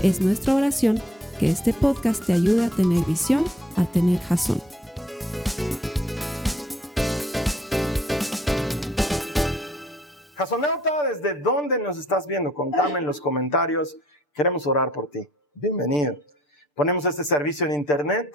Es nuestra oración que este podcast te ayude a tener visión, a tener jazón. Jasonauta, ¿desde dónde nos estás viendo? Contame en los comentarios. Queremos orar por ti. Bienvenido. Ponemos este servicio en internet,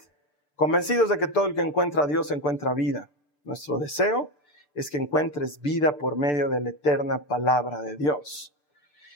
convencidos de que todo el que encuentra a Dios encuentra vida. Nuestro deseo es que encuentres vida por medio de la eterna palabra de Dios.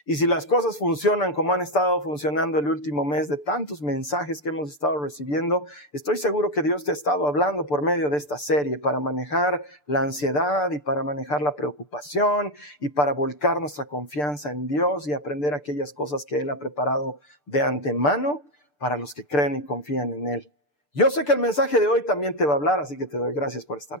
Y si las cosas funcionan como han estado funcionando el último mes de tantos mensajes que hemos estado recibiendo, estoy seguro que Dios te ha estado hablando por medio de esta serie para manejar la ansiedad y para manejar la preocupación y para volcar nuestra confianza en Dios y aprender aquellas cosas que Él ha preparado de antemano para los que creen y confían en Él. Yo sé que el mensaje de hoy también te va a hablar, así que te doy gracias por estar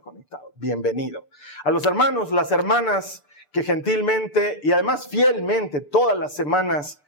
conectado. Bienvenido. A los hermanos, las hermanas, que gentilmente y además fielmente todas las semanas,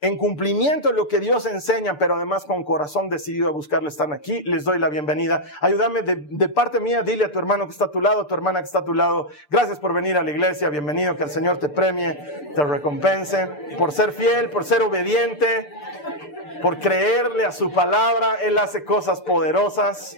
en cumplimiento de lo que Dios enseña, pero además con corazón decidido a buscarlo, están aquí. Les doy la bienvenida. Ayúdame de, parte mía, dile a tu hermano que está a tu lado, a tu hermana que está a tu lado, gracias por venir a la iglesia, bienvenido, que el Señor te premie, te recompense, por ser fiel, por ser obediente, por creerle a su palabra. Él hace cosas poderosas.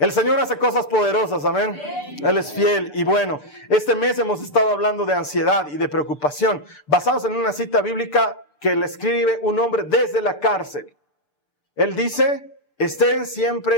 El Señor hace cosas poderosas, amén. Él es fiel y bueno. Este mes hemos estado hablando de ansiedad y de preocupación, basados en una cita bíblica que le escribe un hombre desde la cárcel. Él dice, estén siempre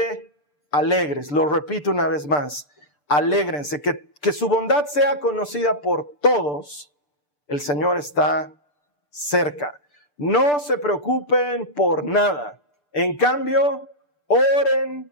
alegres. Lo repito una vez más, alégrense, que, que su bondad sea conocida por todos. El Señor está cerca. No se preocupen por nada. En cambio, oren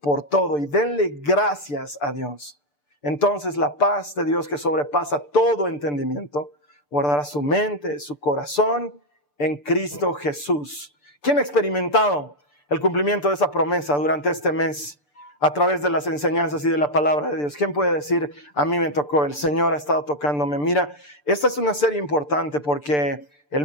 por todo y denle gracias a Dios. Entonces la paz de Dios que sobrepasa todo entendimiento guardará su mente, su corazón en Cristo Jesús. ¿Quién ha experimentado el cumplimiento de esa promesa durante este mes a través de las enseñanzas y de la palabra de Dios? ¿Quién puede decir, a mí me tocó, el Señor ha estado tocándome? Mira, esta es una serie importante porque el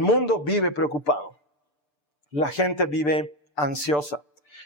mundo vive preocupado, la gente vive ansiosa.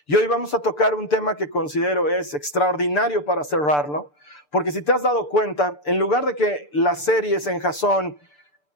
Y hoy vamos a tocar un tema que considero es extraordinario para cerrarlo, porque si te has dado cuenta, en lugar de que las series en Jason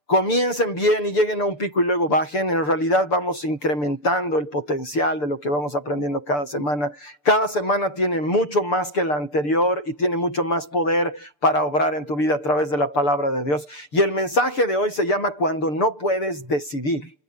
comiencen bien y lleguen a un pico y luego bajen, en realidad vamos incrementando el potencial de lo que vamos aprendiendo cada semana. Cada semana tiene mucho más que la anterior y tiene mucho más poder para obrar en tu vida a través de la palabra de Dios. Y el mensaje de hoy se llama cuando no puedes decidir.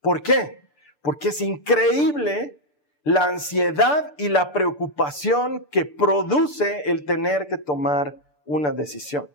¿Por qué? Porque es increíble la ansiedad y la preocupación que produce el tener que tomar una decisión.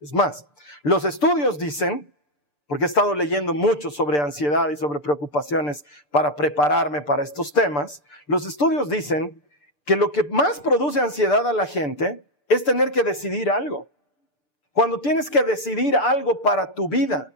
Es más, los estudios dicen, porque he estado leyendo mucho sobre ansiedad y sobre preocupaciones para prepararme para estos temas, los estudios dicen que lo que más produce ansiedad a la gente es tener que decidir algo. Cuando tienes que decidir algo para tu vida,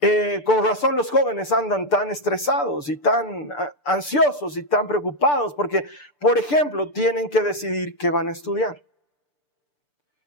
eh, con razón los jóvenes andan tan estresados y tan ansiosos y tan preocupados porque, por ejemplo, tienen que decidir qué van a estudiar.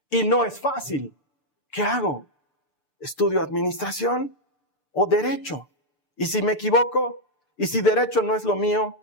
Y no es fácil. ¿Qué hago? ¿Estudio administración o derecho? ¿Y si me equivoco? ¿Y si derecho no es lo mío?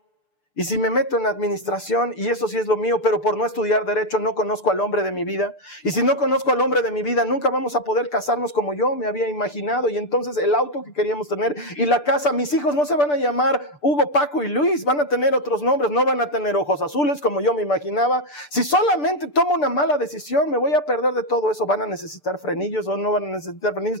Y si me meto en administración, y eso sí es lo mío, pero por no estudiar derecho no conozco al hombre de mi vida. Y si no conozco al hombre de mi vida, nunca vamos a poder casarnos como yo me había imaginado. Y entonces el auto que queríamos tener y la casa, mis hijos no se van a llamar Hugo, Paco y Luis, van a tener otros nombres, no van a tener ojos azules como yo me imaginaba. Si solamente tomo una mala decisión, me voy a perder de todo eso. Van a necesitar frenillos o no van a necesitar frenillos.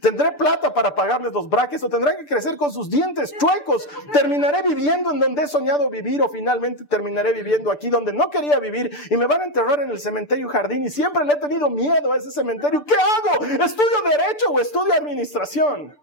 Tendré plata para pagarles los braques o tendrán que crecer con sus dientes chuecos. Terminaré viviendo en donde he soñado vivir o finalmente terminaré viviendo aquí donde no quería vivir y me van a enterrar en el cementerio jardín y siempre le he tenido miedo a ese cementerio. ¿Qué hago? ¿Estudio derecho o estudio administración?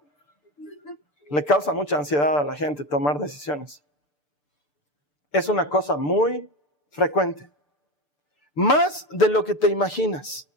Le causa mucha ansiedad a la gente tomar decisiones. Es una cosa muy frecuente. Más de lo que te imaginas.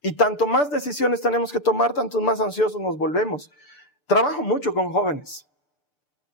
Y tanto más decisiones tenemos que tomar, tanto más ansiosos nos volvemos. Trabajo mucho con jóvenes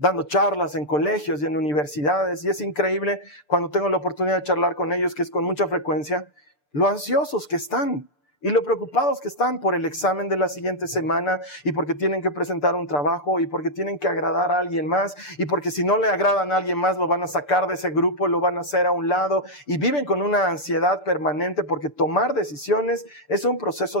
dando charlas en colegios y en universidades y es increíble cuando tengo la oportunidad de charlar con ellos, que es con mucha frecuencia, lo ansiosos que están y lo preocupados que están por el examen de la siguiente semana y porque tienen que presentar un trabajo y porque tienen que agradar a alguien más y porque si no le agradan a alguien más lo van a sacar de ese grupo, lo van a hacer a un lado y viven con una ansiedad permanente porque tomar decisiones es un proceso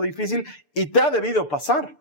difícil y te ha debido pasar.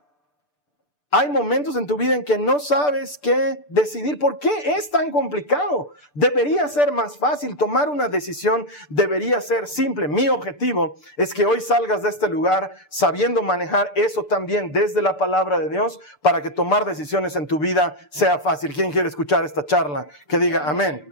Hay momentos en tu vida en que no sabes qué decidir. ¿Por qué es tan complicado? Debería ser más fácil. Tomar una decisión debería ser simple. Mi objetivo es que hoy salgas de este lugar sabiendo manejar eso también desde la palabra de Dios para que tomar decisiones en tu vida sea fácil. ¿Quién quiere escuchar esta charla? Que diga amén.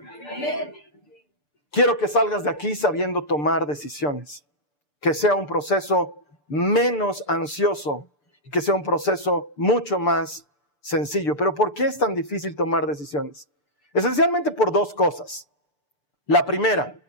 Quiero que salgas de aquí sabiendo tomar decisiones. Que sea un proceso menos ansioso que sea un proceso mucho más sencillo. Pero ¿por qué es tan difícil tomar decisiones? Esencialmente por dos cosas. La primera,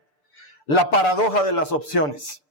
la paradoja de las opciones.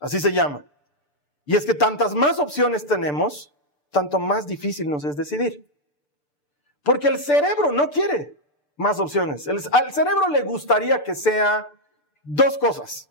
Así se llama. Y es que tantas más opciones tenemos, tanto más difícil nos es decidir. Porque el cerebro no quiere más opciones. al cerebro le gustaría que sea dos cosas.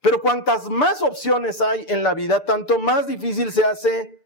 Pero cuantas más opciones hay en la vida, tanto más difícil se hace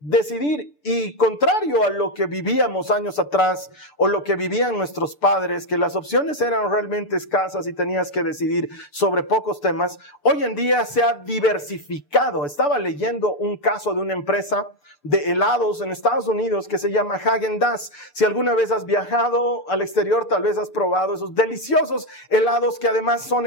decidir. Y contrario a lo que vivíamos años atrás o lo que vivían nuestros padres, que las opciones eran realmente escasas y tenías que decidir sobre pocos temas, hoy en día se ha diversificado. Estaba leyendo un caso de una empresa de helados en Estados Unidos que se llama Hagen Dazs. Si alguna vez has viajado al exterior, tal vez has probado esos deliciosos helados que además son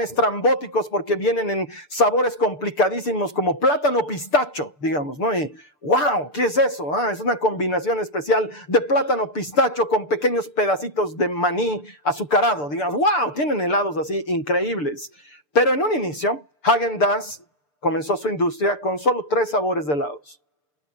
estrambóticos porque vienen en sabores complicadísimos como plátano pistacho, digamos, ¿no? Y wow, ¿qué es eso? Ah, es una combinación especial de plátano pistacho con pequeños pedacitos de maní azucarado. Digamos, wow, tienen helados así increíbles. Pero en un inicio, Hagen Dazs comenzó su industria con solo tres sabores de helados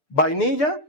vainilla,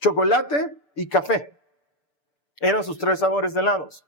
chocolate y café. Eran sus tres sabores de helados.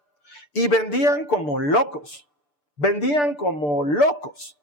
Y vendían como locos. Vendían como locos.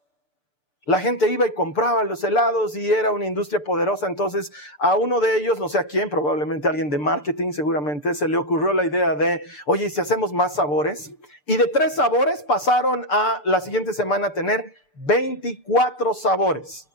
La gente iba y compraba los helados y era una industria poderosa. Entonces, a uno de ellos, no sé a quién, probablemente alguien de marketing, seguramente, se le ocurrió la idea de, oye, si hacemos más sabores? Y de tres sabores pasaron a la siguiente semana a tener 24 sabores.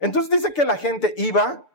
Entonces dice que la gente iba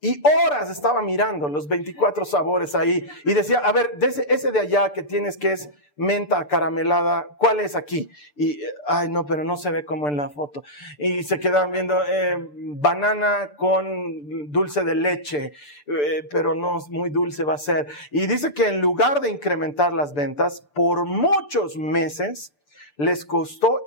y horas estaba mirando los 24 sabores ahí y decía, a ver, ese, de allá que tienes que es menta caramelada, ¿cuál es aquí? Y, ay, no, pero no se ve como en la foto. Y se quedan viendo eh, banana con dulce de leche, eh, pero no muy dulce va a ser. Y dice que en lugar de incrementar las ventas, por muchos meses les costó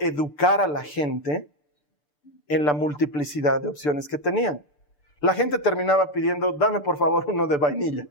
educar a la gente en la multiplicidad de opciones que tenían la gente terminaba pidiendo, dame por favor uno de vainilla.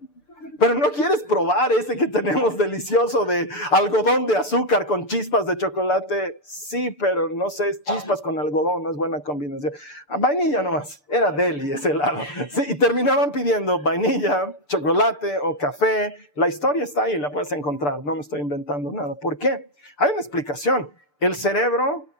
Pero no quieres probar ese que tenemos delicioso de algodón de azúcar con chispas de chocolate. Sí, pero no sé, chispas con algodón no es buena combinación. Ah, vainilla nomás. Era deli ese helado. Sí, y terminaban pidiendo vainilla, chocolate o café. La historia está ahí, la puedes encontrar. No me estoy inventando nada. ¿Por qué? Hay una explicación. El cerebro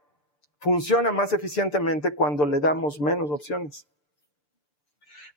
funciona más eficientemente cuando le damos menos opciones.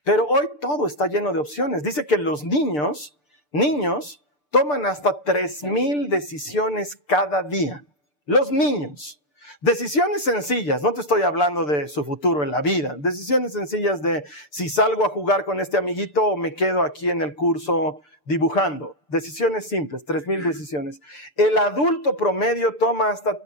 Pero hoy todo está lleno de opciones. Dice que los niños, niños, toman hasta 3.000 decisiones cada día. Los niños. Decisiones sencillas, no te estoy hablando de su futuro en la vida, decisiones sencillas de si salgo a jugar con este amiguito o me quedo aquí en el curso dibujando. Decisiones simples, 3.000 decisiones. El adulto promedio toma hasta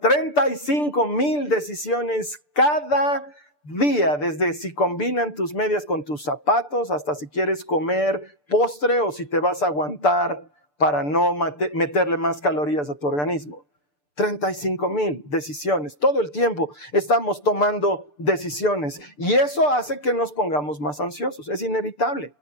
35.000 decisiones cada día desde si combinan tus medias con tus zapatos, hasta si quieres comer postre o si te vas a aguantar para no meterle más calorías a tu organismo. 35 mil decisiones. Todo el tiempo estamos tomando decisiones y eso hace que nos pongamos más ansiosos. Es inevitable.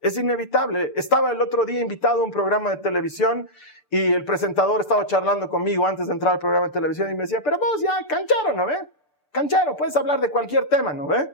Es inevitable. Estaba el otro día invitado a un programa de televisión y el presentador estaba charlando conmigo antes de entrar al programa de televisión y me decía, pero vos ya cancharon, a ver canchero, puedes hablar de cualquier tema, ¿no ve?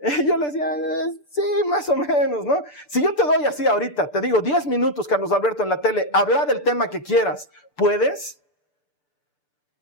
Yo le decía, eh, sí, más o menos, ¿no? Si yo te doy así ahorita, te digo 10 minutos, Carlos Alberto, en la tele, habla del tema que quieras, ¿puedes?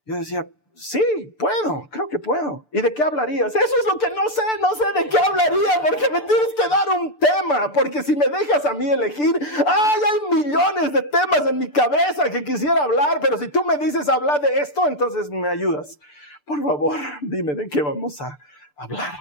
Yo decía, Sí, puedo, creo que puedo. ¿Y de qué hablarías? Eso es lo que no sé, no sé de qué hablaría, porque me tienes que dar un tema, porque si me dejas a mí elegir, ¡ay! Hay millones de temas en mi cabeza que quisiera hablar, pero si tú me dices hablar de esto, entonces me ayudas. Por favor, dime de qué vamos a hablar.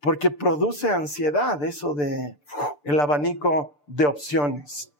Porque produce ansiedad eso de el abanico de opciones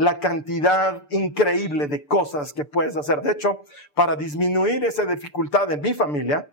la cantidad increíble de cosas que puedes hacer. De hecho, para disminuir esa dificultad en mi familia,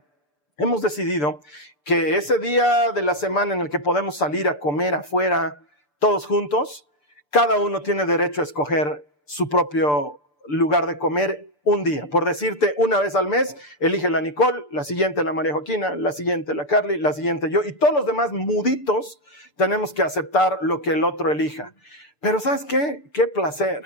hemos decidido que ese día de la semana en el que podemos salir a comer afuera todos juntos, cada uno tiene derecho a escoger su propio lugar de comer un día. Por decirte, una vez al mes, elige la Nicole, la siguiente la María Joaquina, la siguiente la Carly, la siguiente yo, y todos los demás muditos tenemos que aceptar lo que el otro elija. Pero ¿sabes qué? Qué placer.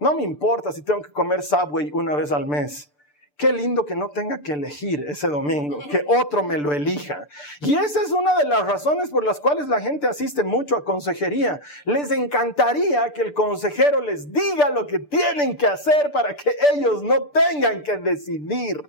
No me importa si tengo que comer Subway una vez al mes. Qué lindo que no tenga que elegir ese domingo, que otro me lo elija. Y esa es una de las razones por las cuales la gente asiste mucho a consejería. Les encantaría que el consejero les diga lo que tienen que hacer para que ellos no tengan que decidir.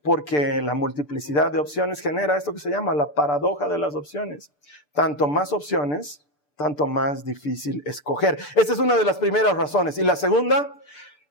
Porque la multiplicidad de opciones genera esto que se llama la paradoja de las opciones. Tanto más opciones, tanto más difícil escoger. Esa es una de las primeras razones. Y la segunda,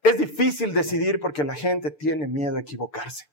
es difícil decidir porque la gente tiene miedo a equivocarse.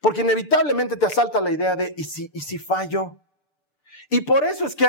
Porque inevitablemente te asalta la idea de, ¿y si, y si fallo? Y por eso es que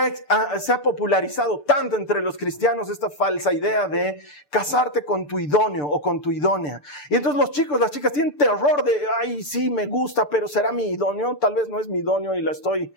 se ha popularizado tanto entre los cristianos esta falsa idea de casarte con tu idóneo o con tu idónea. Y entonces los chicos, las chicas tienen terror de, ay, sí, me gusta, pero será mi idóneo, tal vez no es mi idóneo y la estoy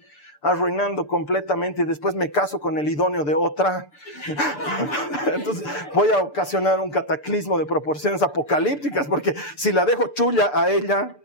arruinando completamente y después me caso con el idóneo de otra. Entonces voy a ocasionar un cataclismo de proporciones apocalípticas porque si la dejo chulla a ella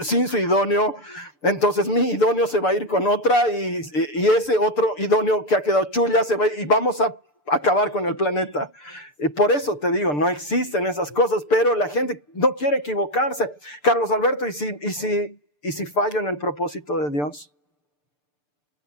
sin su idóneo, entonces mi idóneo se va a ir con otra y, y ese otro idóneo que ha quedado chulla se va y vamos a acabar con el planeta. Y por eso te digo, no existen esas cosas, pero la gente no quiere equivocarse. Carlos Alberto, ¿y si, y si, y si fallo en el propósito de Dios?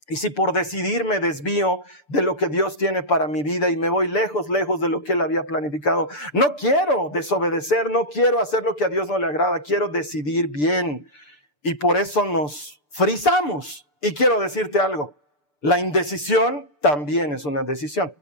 Y si por decidir me desvío de lo que Dios tiene para mi vida y me voy lejos, lejos de lo que Él había planificado, no quiero desobedecer, no quiero hacer lo que a Dios no le agrada, quiero decidir bien. Y por eso nos frizamos. Y quiero decirte algo, la indecisión también es una decisión.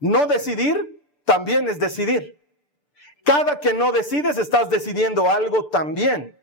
No decidir también es decidir. Cada que no decides estás decidiendo algo también.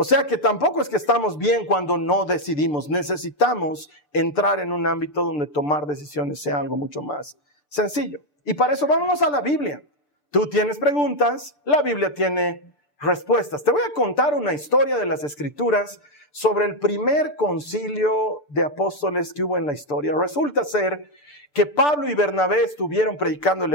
O sea que tampoco es que estamos bien cuando no decidimos. Necesitamos entrar en un ámbito donde tomar decisiones sea algo mucho más sencillo. Y para eso vamos a la Biblia. Tú tienes preguntas, la Biblia tiene respuestas. Te voy a contar una historia de las Escrituras sobre el primer concilio de apóstoles que hubo en la historia. Resulta ser que Pablo y Bernabé estuvieron predicando el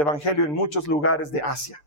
Evangelio en muchos lugares de Asia.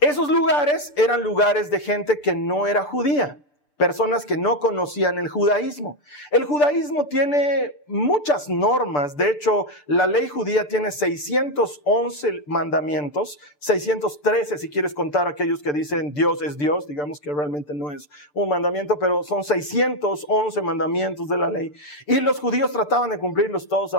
Esos lugares eran lugares de gente que no era judía, personas que no conocían el judaísmo. El judaísmo tiene muchas normas, de hecho, la ley judía tiene 611 mandamientos, 613 si quieres contar aquellos que dicen Dios es Dios, digamos que realmente no es un mandamiento, pero son 611 mandamientos de la ley. Y los judíos trataban de cumplirlos todos a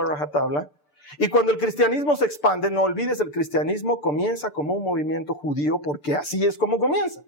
rajatabla. Y cuando el cristianismo se expande, no olvides, el cristianismo comienza como un movimiento judío porque así es como comienza.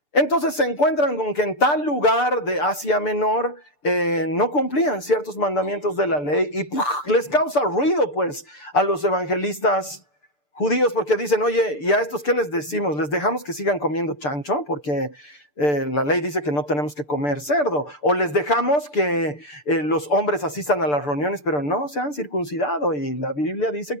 Entonces se encuentran con que en tal lugar de Asia Menor eh, no cumplían ciertos mandamientos de la ley y les causa ruido pues a los evangelistas judíos porque dicen, oye, ¿y a estos qué les decimos? ¿Les dejamos que sigan comiendo chancho? Porque eh, la ley dice que no tenemos que comer cerdo. O les dejamos que eh, los hombres asistan a las reuniones, pero no se han circuncidado. Y la Biblia dice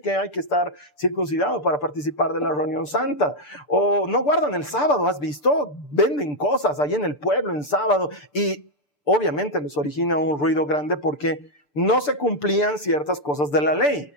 que hay que estar circuncidado para participar de la reunión santa. O no guardan el sábado, ¿has visto? Venden cosas ahí en el pueblo en sábado. Y obviamente les origina un ruido grande porque no se cumplían ciertas cosas de la ley.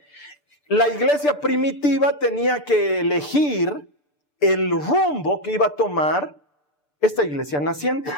La iglesia primitiva tenía que elegir el rumbo que iba a tomar esta iglesia naciente.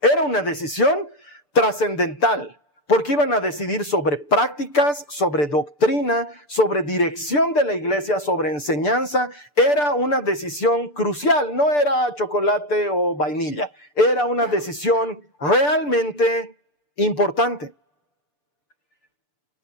Era una decisión trascendental, porque iban a decidir sobre prácticas, sobre doctrina, sobre dirección de la iglesia, sobre enseñanza. Era una decisión crucial, no era chocolate o vainilla, era una decisión realmente importante.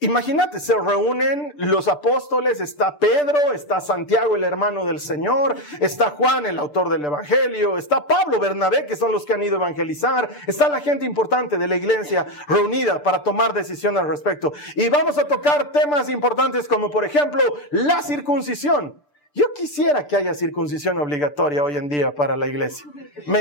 Imagínate, se reúnen los apóstoles, está Pedro, está Santiago, el hermano del Señor, está Juan, el autor del Evangelio, está Pablo, Bernabé, que son los que han ido a evangelizar, está la gente importante de la iglesia reunida para tomar decisión al respecto. Y vamos a tocar temas importantes como, por ejemplo, la circuncisión. Yo quisiera que haya circuncisión obligatoria hoy en día para la iglesia. Me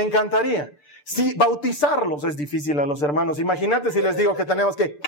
encantaría. Si bautizarlos es difícil a los hermanos, imagínate si les digo que tenemos que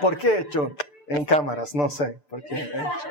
¿Por qué he hecho en cámaras? No sé por qué he hecho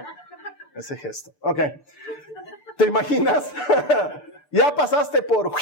ese gesto. Ok. ¿Te imaginas? ya pasaste por...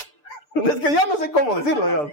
Es que ya no sé cómo decirlo.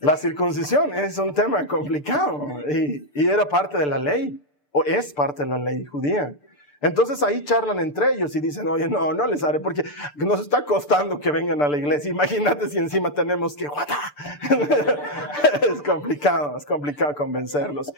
La circuncisión es un tema complicado y, y, era parte de la ley, o es parte de la ley judía. Entonces ahí charlan entre ellos y dicen, oye, no, no les haré porque nos está costando que vengan a la iglesia. Imagínate si encima tenemos que... es complicado, es complicado convencerlos.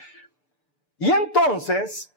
Y entonces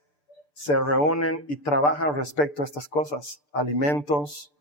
se reúnen y trabajan respecto a estas cosas, alimentos,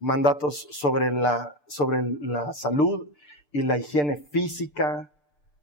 mandatos sobre la, sobre la salud y la higiene física,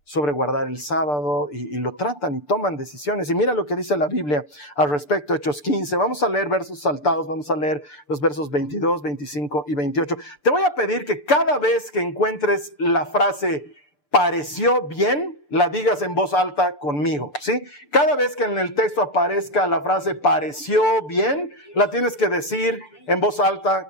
sobre guardar el sábado y, lo tratan y toman decisiones. Y mira lo que dice la Biblia al respecto, Hechos 15. Vamos a leer versos saltados, vamos a leer los versos 22, 25 y 28. Te voy a pedir que cada vez que encuentres la frase pareció bien, la digas en voz alta conmigo, ¿sí? Cada vez que en el texto aparezca la frase pareció bien, la tienes que decir en voz alta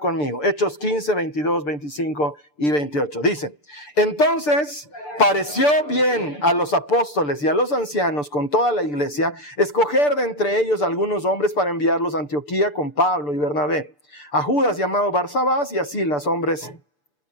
conmigo. Hechos 15, 22, 25 y 28. Dice, entonces pareció bien a los apóstoles y a los ancianos con toda la iglesia escoger de entre ellos algunos hombres para enviarlos a Antioquía con Pablo y Bernabé, a Judas llamado Barsabás y así las hombres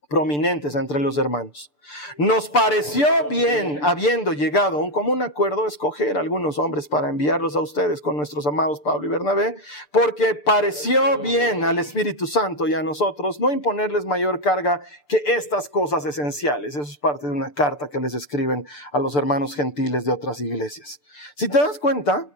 prominentes entre los hermanos. Nos pareció bien, habiendo llegado a un común acuerdo, escoger algunos hombres para enviarlos a ustedes con nuestros amados Pablo y Bernabé, porque pareció bien al Espíritu Santo y a nosotros no imponerles mayor carga que estas cosas esenciales. Eso es parte de una carta que les escriben a los hermanos gentiles de otras iglesias. Si te das cuenta,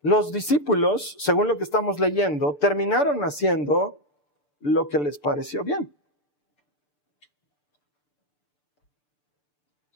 los discípulos, según lo que estamos leyendo, terminaron haciendo lo que les pareció bien.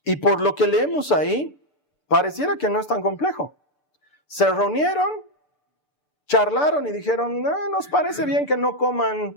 Y por lo que leemos ahí, pareciera que no es tan complejo. Se reunieron, charlaron y dijeron, no, nos parece bien que no coman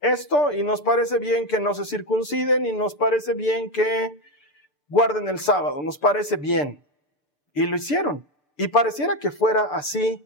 esto y nos parece bien que no se circunciden y nos parece bien que guarden el sábado, nos parece bien. Y lo hicieron. Y pareciera que fuera así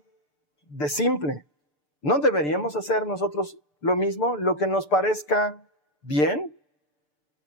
de simple. ¿No deberíamos hacer nosotros lo mismo, lo que nos parezca bien?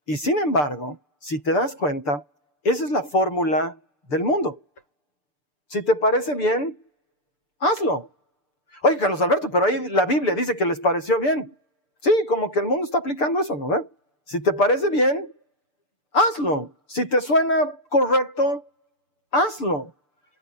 Y sin embargo, si te das cuenta, esa es la fórmula del mundo. Si te parece bien, hazlo. Oye, Carlos Alberto, pero ahí la Biblia dice que les pareció bien. Sí, como que el mundo está aplicando eso, ¿no? Si te parece bien, hazlo. Si te suena correcto, hazlo.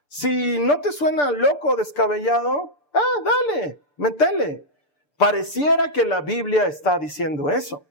Si no te suena loco, descabellado, ah, dale, metele. Pareciera que la Biblia está diciendo eso.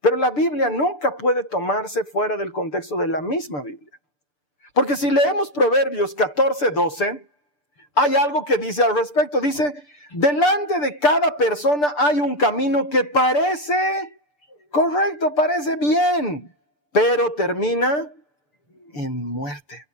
Pero la Biblia nunca puede tomarse fuera del contexto de la misma Biblia. Porque si leemos Proverbios 14, 12, hay algo que dice al respecto. Dice, delante de cada persona hay un camino que parece correcto, parece bien, pero termina en muerte.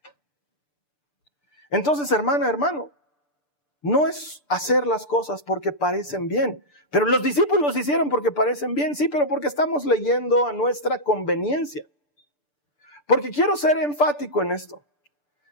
Entonces, hermana, hermano, no es hacer las cosas porque parecen bien, pero los discípulos hicieron porque parecen bien, sí, pero porque estamos leyendo a nuestra conveniencia. Porque quiero ser enfático en esto.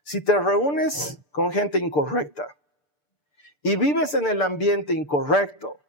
Si te reúnes con gente incorrecta y vives en el ambiente incorrecto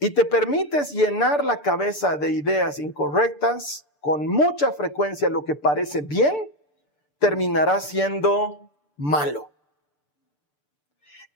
y te permites llenar la cabeza de ideas incorrectas, con mucha frecuencia lo que parece bien terminará siendo malo.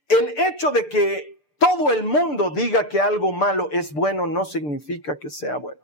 El hecho de que todo el mundo diga que algo malo es bueno no significa que sea bueno.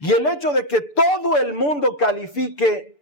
Y el hecho de que todo el mundo califique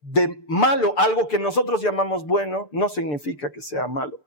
de malo algo que nosotros llamamos bueno no significa que sea malo.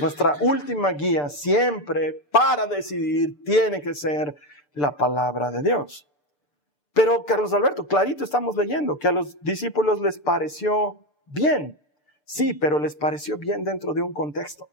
Nuestra última guía siempre para decidir tiene que ser la palabra de Dios. Pero Carlos Alberto, clarito estamos leyendo que a los discípulos les pareció bien. Sí, pero les pareció bien dentro de un contexto.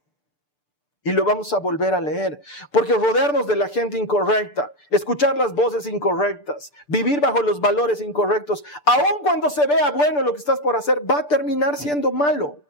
Y lo vamos a volver a leer. Porque rodearnos de la gente incorrecta, escuchar las voces incorrectas, vivir bajo los valores incorrectos, aun cuando se vea bueno lo que estás por hacer, va a terminar siendo malo.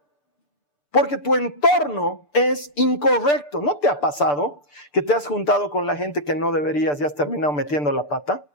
Porque tu entorno es incorrecto. ¿No te ha pasado que te has juntado con la gente que no deberías y has terminado metiendo la pata?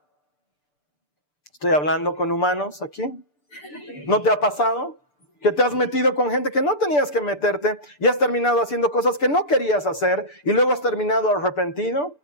Estoy hablando con humanos aquí. ¿No te ha pasado? Que te has metido con gente que no tenías que meterte y has terminado haciendo cosas que no querías hacer y luego has terminado arrepentido.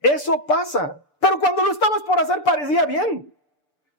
Eso pasa. Pero cuando lo estabas por hacer parecía bien.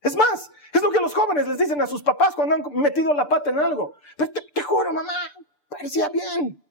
Es más, es lo que los jóvenes les dicen a sus papás cuando han metido la pata en algo. Te, te, juro, mamá, parecía bien.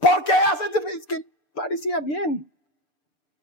¿Por qué haces? Es que parecía bien.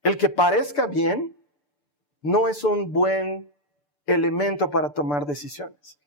El que parezca bien no es un buen elemento para tomar decisiones.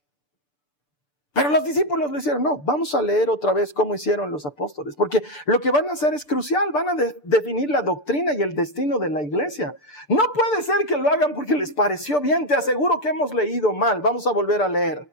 Pero los discípulos lo hicieron, no, vamos a leer otra vez cómo hicieron los apóstoles, porque lo que van a hacer es crucial, van a definir la doctrina y el destino de la iglesia. No puede ser que lo hagan porque les pareció bien, te aseguro que hemos leído mal, vamos a volver a leer.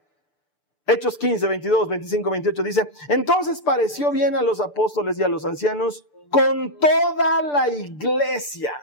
Hechos 15, 22, 25, 28 dice, entonces pareció bien a los apóstoles y a los ancianos con toda la iglesia.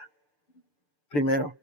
Primero,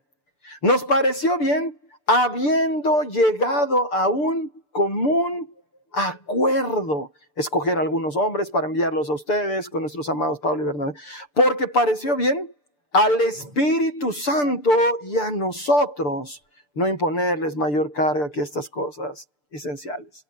nos pareció bien habiendo llegado a un común acuerdo escoger algunos hombres para enviarlos a ustedes con nuestros amados Pablo y Bernabé, porque pareció bien al Espíritu Santo y a nosotros no imponerles mayor carga que estas cosas esenciales.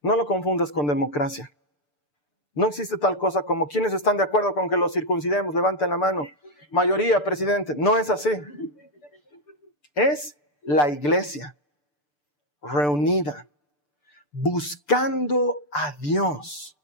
No lo confundas con democracia. No existe tal cosa como quienes están de acuerdo con que los circuncidemos, levanten la mano. Mayoría, presidente. No es así. Es la iglesia reunida buscando a Dios,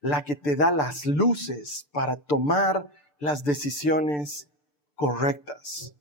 la que te da las luces para tomar las decisiones correctas.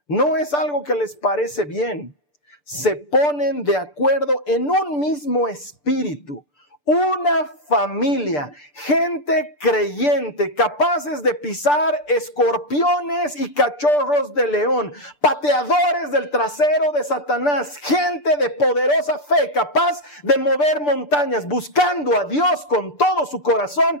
No es algo que les parece bien. Se ponen de acuerdo en un mismo espíritu una familia, gente creyente, capaces de pisar escorpiones y cachorros de león, pateadores del trasero de Satanás, gente de poderosa fe, capaz de mover montañas, buscando a Dios con todo su corazón,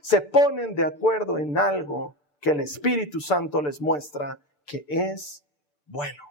se ponen de acuerdo en algo que el Espíritu Santo les muestra que es bueno.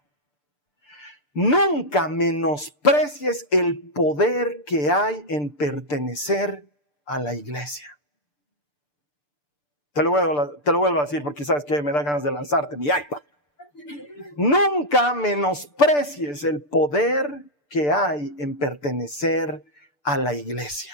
Nunca menosprecies el poder que hay en pertenecer a la iglesia. Te lo, vuelvo a, decir porque sabes que me da ganas de lanzarte mi iPad. Nunca menosprecies el poder que hay en pertenecer a la iglesia.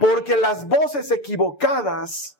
Porque las voces equivocadas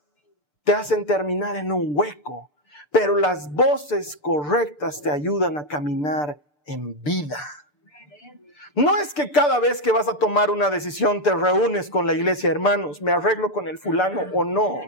te hacen terminar en un hueco, pero las voces correctas te ayudan a caminar en vida. No es que cada vez que vas a tomar una decisión te reúnes con la iglesia, hermanos, me arreglo con el fulano o no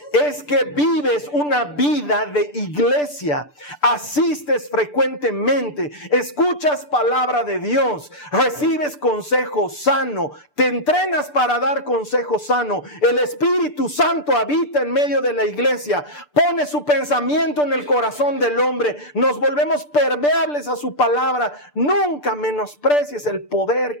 es que vives una vida de iglesia, asistes frecuentemente, escuchas palabra de Dios, recibes consejo sano, te entrenas para dar consejo sano, el Espíritu Santo habita en medio de la iglesia, pone su pensamiento en el corazón del hombre, nos volvemos permeables a su palabra, nunca menosprecies el poder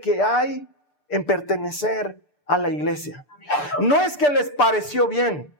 que hay en pertenecer a la iglesia. No es que les pareció bien,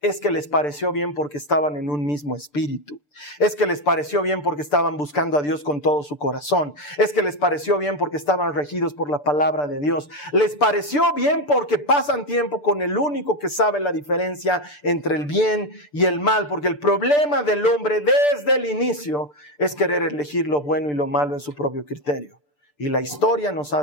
es que les pareció bien porque estaban en un mismo espíritu. Es que les pareció bien porque estaban buscando a Dios con todo su corazón. Es que les pareció bien porque estaban regidos por la palabra de Dios. Les pareció bien porque pasan tiempo con el único que sabe la diferencia entre el bien y el mal. Porque el problema del hombre desde el inicio es querer elegir lo bueno y lo malo en su propio criterio. Y la historia nos ha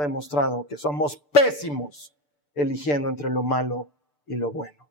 demostrado que somos pésimos eligiendo entre lo malo y lo bueno.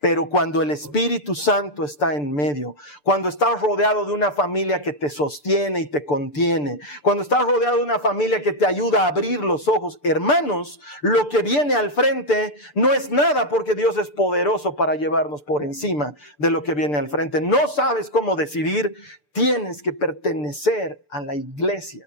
Pero cuando el Espíritu Santo está en medio, cuando estás rodeado de una familia que te sostiene y te contiene, cuando estás rodeado de una familia que te ayuda a abrir los ojos, hermanos, lo que viene al frente no es nada porque Dios es poderoso para llevarnos por encima de lo que viene al frente. No sabes cómo decidir, tienes que pertenecer a la iglesia,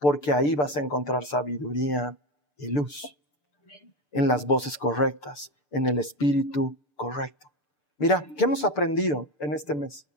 porque ahí vas a encontrar sabiduría y luz en las voces correctas, en el Espíritu correcto. Mira, ¿qué hemos aprendido en este mes?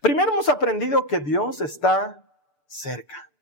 Primero hemos aprendido que Dios está cerca,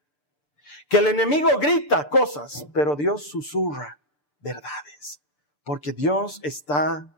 que el enemigo grita cosas, pero Dios susurra verdades. porque Dios está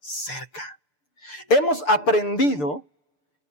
cerca. Hemos aprendido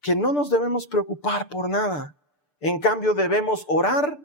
que no nos debemos preocupar por nada. En cambio, debemos orar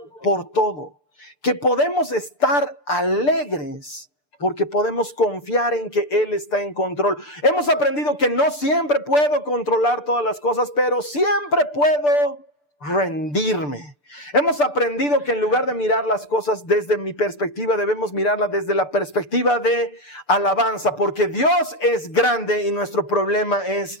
por todo. Que podemos estar alegres porque podemos confiar en que Él está en control. Hemos aprendido que no siempre puedo controlar todas las cosas, pero siempre puedo rendirme. Hemos aprendido que en lugar de mirar las cosas desde mi perspectiva, debemos mirarlas desde la perspectiva de alabanza, porque Dios es grande y nuestro problema es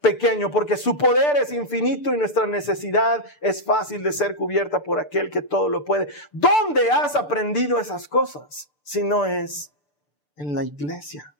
pequeño, porque su poder es infinito y nuestra necesidad es fácil de ser cubierta por aquel que todo lo puede. ¿Dónde has aprendido esas cosas si no es en la iglesia?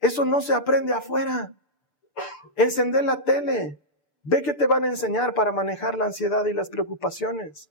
Eso no se aprende afuera. Encender la tele, Ve que te van a enseñar para manejar la ansiedad y las preocupaciones.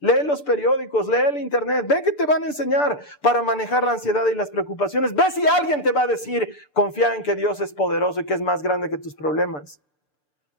Lee los periódicos, lee el internet, ve que te van a enseñar para manejar la ansiedad y las preocupaciones. Ve si alguien te va a decir, confía en que Dios es poderoso y que es más grande que tus problemas.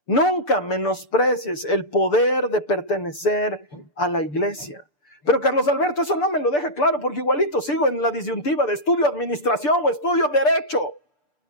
Nunca menosprecies el poder de pertenecer a la iglesia. Pero Carlos Alberto, eso no me lo deja claro porque igualito sigo en la disyuntiva de estudio administración o estudio derecho.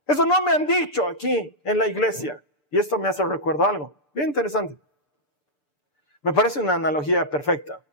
Eso no me han dicho aquí en la iglesia. Y esto me hace recuerdo algo bien interesante. Me parece una analogía perfecta.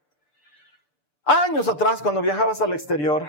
Años atrás, cuando viajabas al exterior,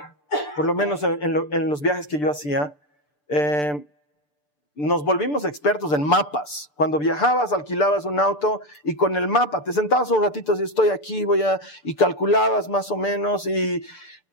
por lo menos en, los viajes que yo hacía, eh, nos volvimos expertos en mapas. Cuando viajabas, alquilabas un auto y con el mapa te sentabas un ratito, si estoy aquí, voy a, y calculabas más o menos y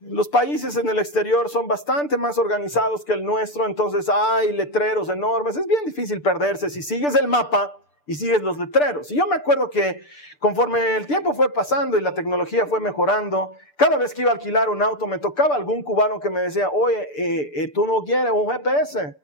los países en el exterior son bastante más organizados que el nuestro, entonces hay letreros enormes. Es bien difícil perderse si sigues el mapa y sigues los letreros. Y yo me acuerdo que conforme el tiempo fue pasando y la tecnología fue mejorando, cada vez que iba a alquilar un auto me tocaba algún cubano que me decía, oye, eh, eh, tú no quieres un GPS.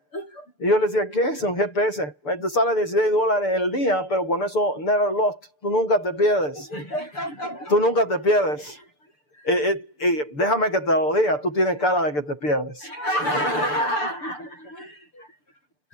Y yo le decía, ¿qué es un GPS? Te sale 16 dólares el día, pero con eso never lost. Tú nunca te pierdes. Tú nunca te pierdes. Eh, eh, déjame que te lo diga, tú tienes cara de que te pierdes.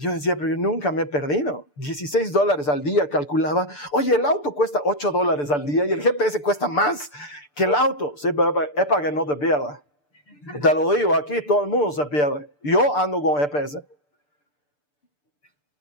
Yo decía, pero yo nunca me he perdido. 16 dólares al día, calculaba. Oye, el auto cuesta 8 dólares al día y el GPS cuesta más que el auto. Sí, pero es para que no te pierdas. Te lo digo, aquí todo el mundo se pierde. Yo ando con GPS.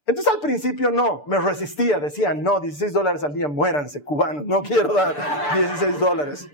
Entonces al principio no, me resistía, decía, no, 16 dólares al día, muéranse, cubanos, no quiero dar 16 dólares.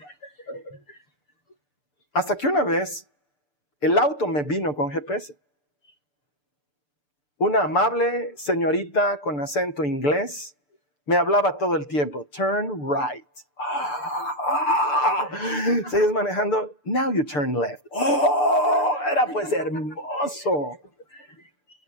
Hasta que una vez el auto me vino con GPS. Una amable señorita con acento inglés me hablaba todo el tiempo. Turn right. Sigues manejando. Now you turn left. Oh, era pues hermoso.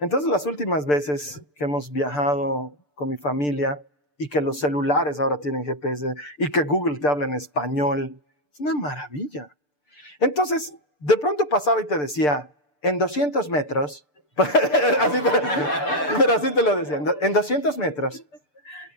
Entonces las últimas veces que hemos viajado con mi familia y que los celulares ahora tienen GPS y que Google te habla en español, es una maravilla. Entonces, de pronto pasaba y te decía, en 200 metros, así, pero así te lo decía, en 200 metros,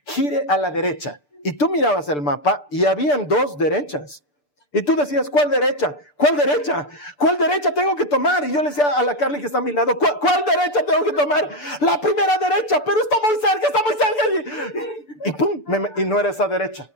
gire a la derecha. Y tú mirabas el mapa y habían dos derechas. Y tú decías, ¿cuál derecha? ¿Cuál derecha? ¿Cuál derecha tengo que tomar? Y yo le decía a la Carly que está a mi lado, ¿cuál, derecha tengo que tomar? La primera derecha, pero está muy cerca, está muy cerca. Y, pum, y no era esa derecha.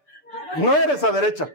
No era esa derecha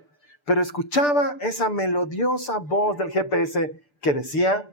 pero escuchaba esa melodiosa voz del GPS que decía,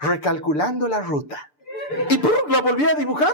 recalculando la ruta. Y ¡pum! la volví a dibujar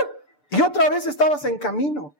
y otra vez estabas en camino.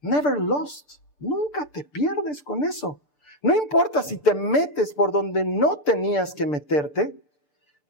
Never lost. Nunca te pierdes con eso. No importa si te metes por donde no tenías que meterte,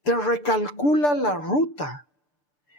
te recalcula la ruta.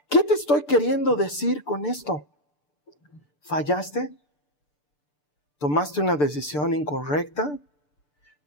¿Qué te estoy queriendo decir con esto? ¿Fallaste? ¿Tomaste una decisión incorrecta?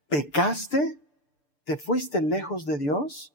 ¿Pecaste? ¿Te fuiste lejos de Dios?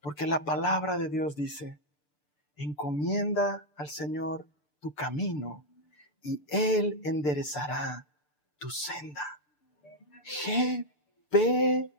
Porque la palabra de Dios dice, encomienda al Señor tu camino y Él enderezará tu senda. GPS.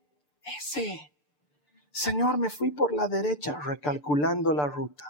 Señor, me fui por la derecha, recalculando la ruta.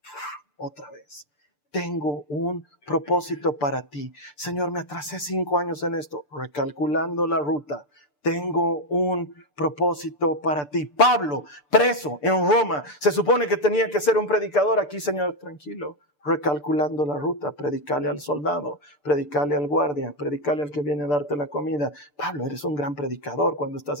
Otra vez tengo un propósito para ti. Señor, me atrasé cinco años en esto, recalculando la ruta. Tengo un propósito para ti. Pablo, preso en Roma, se supone que tenía que ser un predicador aquí, Señor, tranquilo. Recalculando la ruta, predicarle al soldado, predicarle al guardia, predicarle al que viene a darte la comida. Pablo, eres un gran predicador cuando estás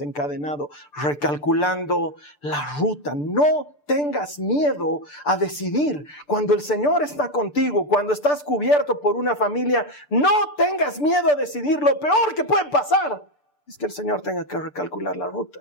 encadenado, recalculando la ruta. No tengas miedo a decidir. Cuando el Señor está contigo, cuando estás cubierto por una familia, no tengas miedo a decidir. Lo peor que puede pasar es que el Señor tenga que recalcular la ruta.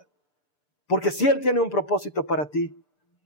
Porque si Él tiene un propósito para ti,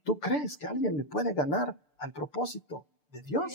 ¿tú crees que alguien le puede ganar al propósito de Dios.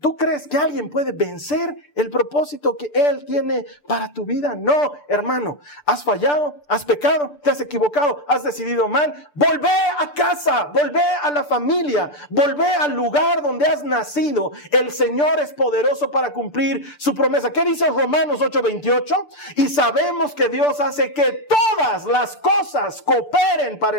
¿Tú crees que alguien puede vencer el propósito que Él tiene para tu vida? No, hermano. Has fallado, has pecado, te has equivocado, has decidido mal. Volvé a casa, volvé a la familia, volvé al lugar donde has nacido. El Señor es poderoso para cumplir su promesa. ¿Qué dice Romanos 8:28? Y sabemos que Dios hace que todas las cosas cooperen para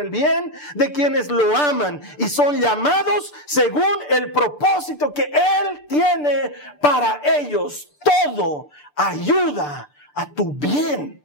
el bien de quienes lo aman y son llamados según el propósito que Él tiene para ellos. Todo ayuda a tu bien.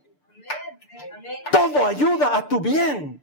Todo ayuda a tu bien.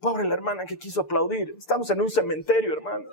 Pobre la hermana que quiso aplaudir. Estamos en un cementerio, hermano.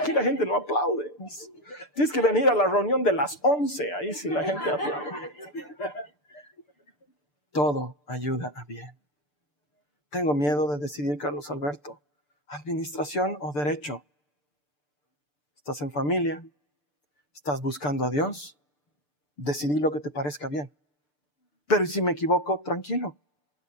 Aquí la gente no aplaude. Tienes que venir a la reunión de las 11. Ahí sí la gente aplaude. Todo ayuda a bien. Tengo miedo de decidir, Carlos Alberto. Administración o derecho estás en familia, estás buscando a Dios, decidí lo que te parezca bien. Pero si me equivoco, tranquilo,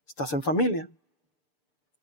estás en familia,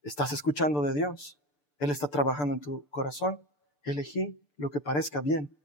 estás escuchando de Dios, Él está trabajando en tu corazón, elegí lo que parezca bien.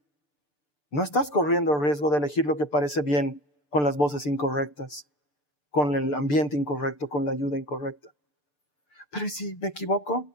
No estás corriendo el riesgo de elegir lo que parece bien con las voces incorrectas, con el ambiente incorrecto, con la ayuda incorrecta. Pero si me equivoco?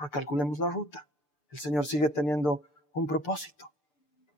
Recalculemos la ruta. El Señor sigue teniendo un propósito.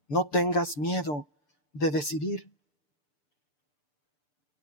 No tengas miedo de decidir.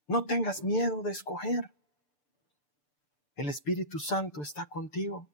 No tengas miedo de escoger. El Espíritu Santo está contigo.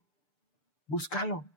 Búscalo.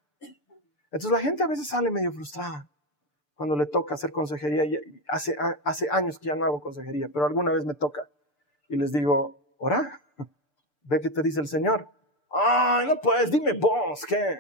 Entonces la gente a veces sale medio frustrada cuando le toca hacer consejería. Hace, años que ya no hago consejería, pero alguna vez me toca. Y les digo, ora, ve qué te dice el Señor. Ay, no puedes, dime vos, ¿qué?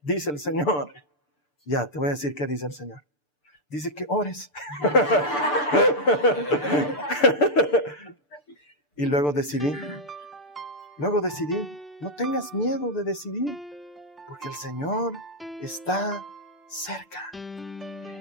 Dice el Señor. Ya, te voy a decir qué dice el Señor. Dice que ores. y luego decidí. Luego decidí. No tengas miedo de decidir, porque el Señor está cerca.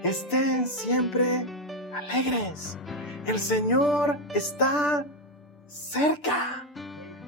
Estén siempre alegres. El Señor está cerca.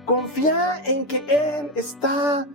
Confía en que Él está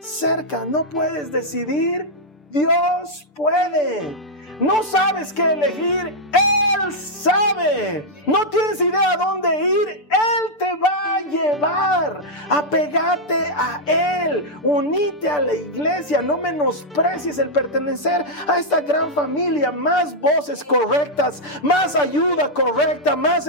cerca. No puedes decidir Dios puede. No sabes qué elegir, Él sabe. No tienes idea dónde ir, Él te va a llevar. Apegate a Él, unite a la iglesia, no menosprecies el pertenecer a esta gran familia. Más voces correctas, más ayuda correcta, más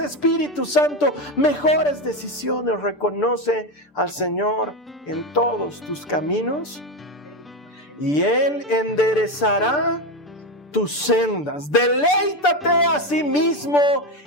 Espíritu Santo, mejores decisiones. Reconoce al Señor en todos tus caminos y Él enderezará tus sendas. Deleítate a sí mismo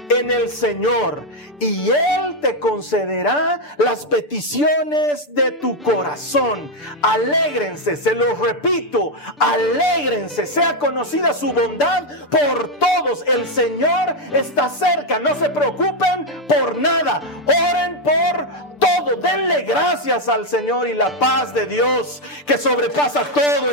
en el Señor y Él te concederá las peticiones de tu corazón. Alégrense, se lo repito, alégrense, sea conocida su bondad por todos. El Señor está cerca, no se preocupen por nada, oren por todo, denle gracias al Señor y la paz de Dios que sobrepasa todo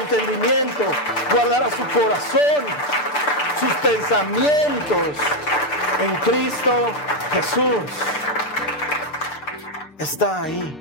entendimiento, guardará su corazón, sus pensamientos en Cristo Jesús. Está ahí,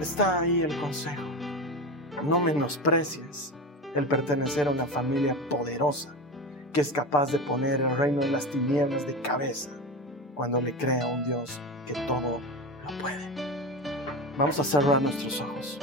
está ahí el consejo. No menosprecies el pertenecer a una familia poderosa que es capaz de poner el reino de las tinieblas de cabeza cuando le crea un Dios que todo lo puede. Vamos a cerrar nuestros ojos.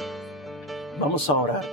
Vamos a orar.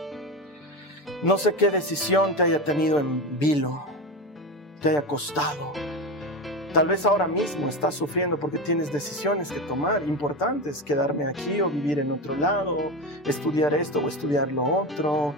No sé qué decisión te haya tenido en vilo, te haya costado. Tal vez ahora mismo estás sufriendo porque tienes decisiones que tomar importantes, quedarme aquí o vivir en otro lado, estudiar esto o estudiar lo otro,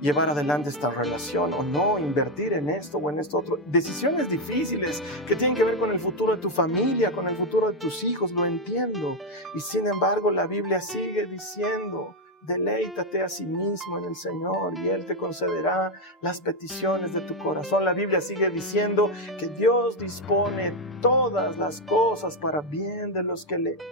llevar adelante esta relación o no, invertir en esto o en esto otro. Decisiones difíciles que tienen que ver con el futuro de tu familia, con el futuro de tus hijos, lo entiendo. Y sin embargo la Biblia sigue diciendo, Deleítate a sí mismo en el Señor y Él te concederá las peticiones de tu corazón. La Biblia sigue diciendo que Dios dispone todas las cosas para bien de los que le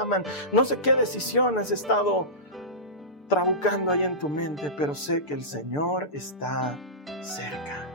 aman. No sé qué decisión has estado trabucando ahí en tu mente, pero sé que el Señor está cerca.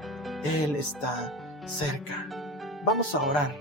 Él está cerca. Vamos a orar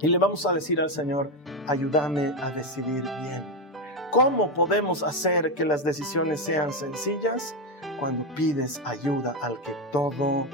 y le vamos a decir al Señor, ayúdame a decidir bien. ¿Cómo podemos hacer que las decisiones sean sencillas? Cuando pides ayuda al que todo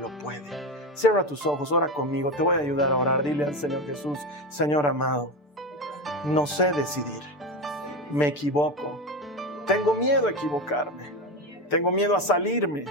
lo puede. Cierra tus ojos, ora conmigo, te voy a ayudar a orar. Dile al Señor Jesús, Señor amado, no sé decidir, me equivoco, tengo miedo a equivocarme, tengo miedo a salirme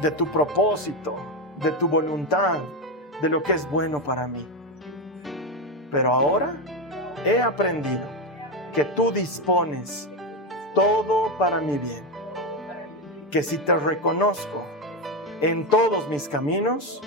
de tu propósito, de tu voluntad, de lo que es bueno para mí. Pero ahora he aprendido que tú dispones todo para mi bien. Que si te reconozco en todos mis caminos,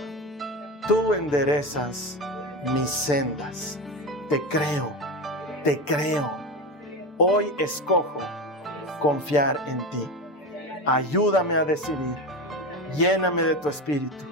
tú enderezas mis sendas. Te creo, te creo. Hoy escojo confiar en ti. Ayúdame a decidir. Lléname de tu espíritu.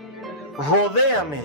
Rodéame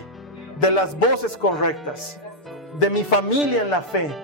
de las voces correctas, de mi familia en la fe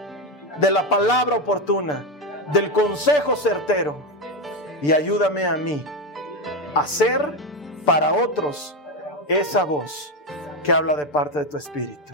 de la palabra oportuna, del consejo certero. Y ayúdame a mí a ser para otros esa voz que habla de parte de tu espíritu.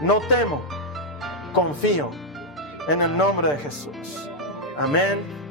No temo, confío en el nombre de Jesús. Amén.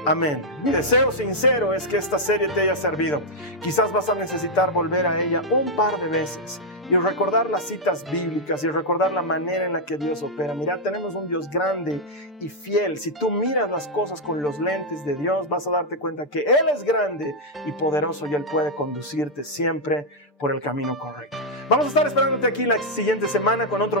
Amén. Mi deseo sincero es que esta serie te haya servido. Quizás vas a necesitar volver a ella un par de veces y recordar las citas bíblicas y recordar la manera en la que Dios opera. Mira, tenemos un Dios grande y fiel. Si tú miras las cosas con los lentes de Dios, vas a darte cuenta que Él es grande y poderoso y Él puede conducirte siempre por el camino correcto. Vamos a estar esperándote aquí la siguiente semana con otro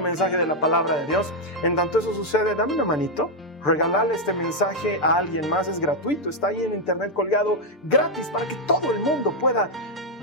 mensaje de la palabra de Dios. En tanto eso sucede, dame una manito. Regalarle este mensaje a alguien más es gratuito, está ahí en internet colgado gratis para que todo el mundo pueda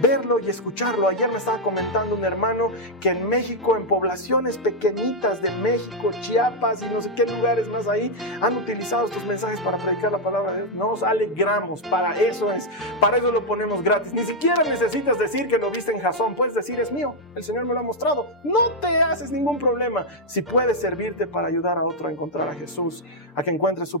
verlo y escucharlo. Ayer me estaba comentando un hermano que en México, en poblaciones pequeñitas de México, Chiapas y no sé qué lugares más ahí, han utilizado estos mensajes para predicar la palabra de Dios. Nos alegramos, para eso es, para eso lo ponemos gratis. Ni siquiera necesitas decir que lo viste en Jasón, puedes decir es mío, el Señor me lo ha mostrado. No te haces ningún problema si puedes servirte para ayudar a otro a encontrar a Jesús, a que encuentre su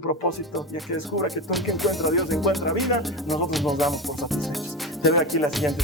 propósito y a que descubra que todo el que encuentra a Dios encuentra vida, nosotros nos damos por satisfechos. Te veo aquí la siguiente